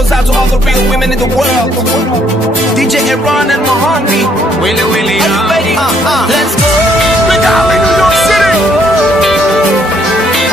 goes out to all the real women in the world. DJ R'AN and Mohombi. Willy Willy, Are you ready? uh, uh. Let's go. Big in New York City.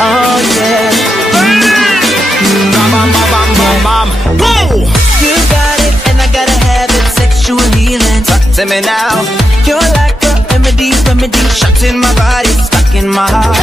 Oh yeah. Bam, bam, bam, bam, bam. Go! You got it, and I gotta have it. Sexual healing. Talk to me now. You're like a remedy, remedy. Shots in my body, stuck in my heart.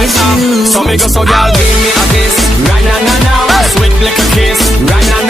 And you. So me go so girl, give me a kiss, right now, na, a sweet like a kiss, right na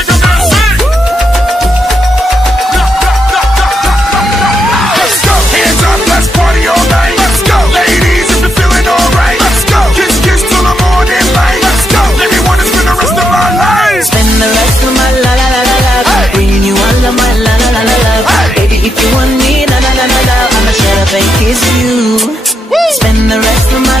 That's my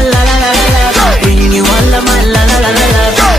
you all of my.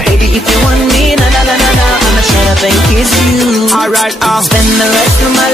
Baby, if you want me, I'ma shut up and kiss you. Alright, spend the rest of my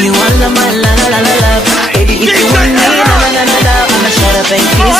you all of my. Baby, if you want me, I'ma shut up and kiss you.